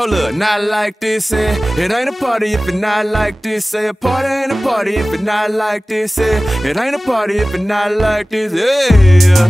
Hold up, not like this, eh? It ain't a party if it not like this, say a party ain't a party if it not like this, eh? It ain't a party if it not like this, yeah.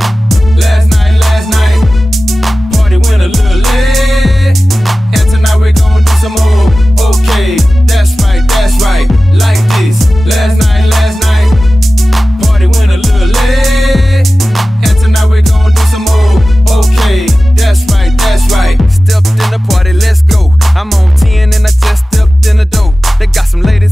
Last night, last night, party went a little late,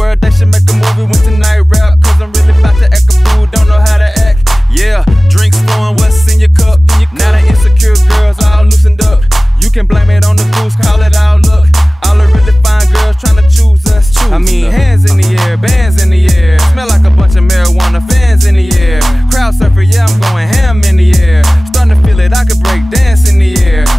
They should make a movie with tonight rap. Cause I'm really about to act a fool, don't know how to act. Yeah, drinks flowing, what's in your cup? Now the insecure girls all loosened up. You can blame it on the goose, call it out look. All the really fine girls trying to choose us. Choose I mean, hands in the air, bands in the air. Smell like a bunch of marijuana fans in the air. Crowd surfer, yeah, I'm going ham in the air. Starting to feel it, I could break dance in the air.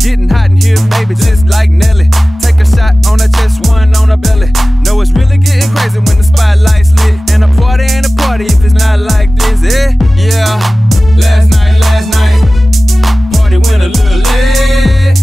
Getting hot in here, baby, just like Nelly. Her belly. No, it's really getting crazy when the spotlight's lit. And a party ain't a party if it's not like this, eh? Yeah. Last night, last night, party went a little late.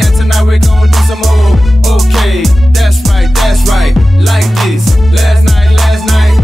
And tonight we gon' do some more. Okay, that's right, that's right, like this. Last night, last night,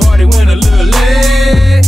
party went a little late.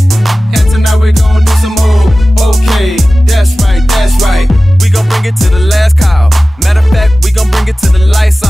And tonight we gon' do some more. Okay, that's right, that's right. We gon' bring it to the last call. Matter of fact, we gon' bring it to the lights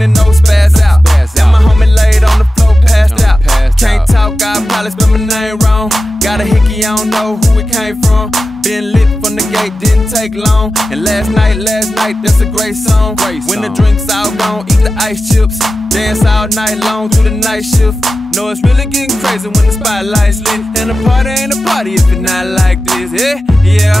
2020, no spaz out. Now my homie laid on the floor, passed out. Can't talk, I probably spell my name wrong. Got a hickey, I don't know who it came from. Been lit from the gate, didn't take long. And last night, last night, that's a great song. When the drinks all gone, eat the ice chips. Dance all night long through the night shift. No, it's really getting crazy when the spotlight's lit. And the party ain't a party if it's not like this, Yeah, Yeah.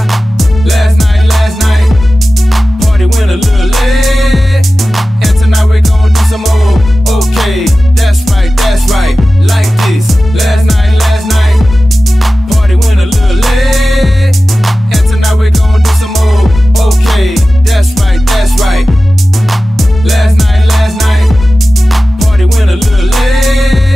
Last night, last night, party went a little late. We gon' do some more.